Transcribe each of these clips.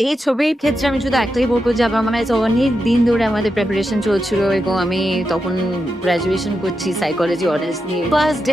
এই ছবির ক্ষেত্রে আমি শুধু একটাই বলব যে আমার মানে অনেক দিন ধরে আমাদের প্রিপারেশন চলছিল এবং আমি তখন গ্রাজুয়েশন করছি সাইকোলজি অনার্স নিয়ে। ফার্স্ট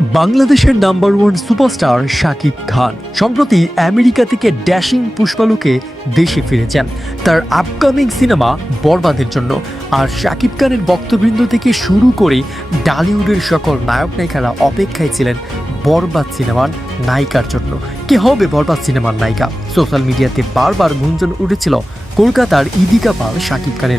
বাংলাদেশের number one superstar Shakib Khan. সম্প্রতি আমেরিকা থেকে ড্যাশিং পুষ্পালুকে দেশে ফিরেছেন। তার আপকামিং সিনেমা বরবাদের জন্য। আর শাকিব খানের বক্তবৃন্দ থেকে শুরু করে ডালিউডের সকল নায়ক নায়িকারা অপেক্ষায় ছিলেন বরবাদ সিনেমার নায়িকার জন্য। কে হবে বরবাদ সিনেমার নায়িকা? সোশ্যাল মিডিয়াতে বারবার গুঞ্জন উঠেছিল। কলকাতার ইদিকা পাল শাকিব খানের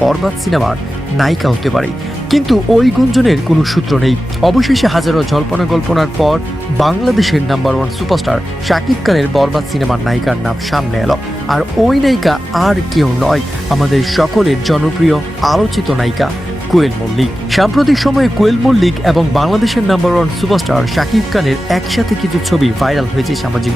বরবাদ সিনেমার নায়িকা হতে পারে। কিন্তু ওই গুঞ্জনের কোনো সূত্র নেই। অবশেষে হাজারো জল্পনা কল্পনার পর বাংলাদেশের নাম্বার ওয়ান সুপারস্টার শাকিব খানের বরবাদ সিনেমার নায়িকার নাম সামনে এলো। আর ওই নায়িকা আর কেউ নয়, আমাদের সকলের জনপ্রিয় আলোচিত নায়িকা কোয়েল মল্লিক। সাম্প্রতিক সময়ে কোয়েল মল্লিক এবং বাংলাদেশের নাম্বার ওয়ান সুপারস্টার শাকিব খানের একসাথে কিছু ছবি ভাইরাল হয়েছে সামাজিক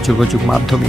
যোগাযোগ মাধ্যমে।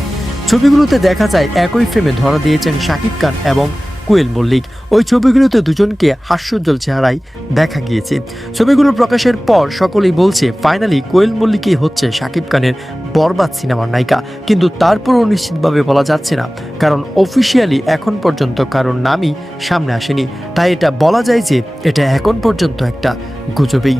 ছবিগুলোতে দেখা যায়, একই ফ্রেমে ধরা দিয়েছেন শাকিব খান এবং কোয়েল মল্লিক। ওই ছবিগুলোতে দুজনকে হাস্যোজ্জ্বল চেহারায় দেখা গিয়েছে। ছবিগুলো প্রকাশের পর সকলেই বলছে, ফাইনালি কোয়েল মল্লিকই হচ্ছে শাকিব খানের বরবাদ সিনেমার নায়িকা। কিন্তু তারপরও নিশ্চিতভাবে বলা যাচ্ছে না, কারণ অফিসিয়ালি এখন পর্যন্ত কারোর নামই সামনে আসেনি। তাই এটা বলা যায় যে, এটা এখন পর্যন্ত একটা গুজবেই।